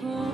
people.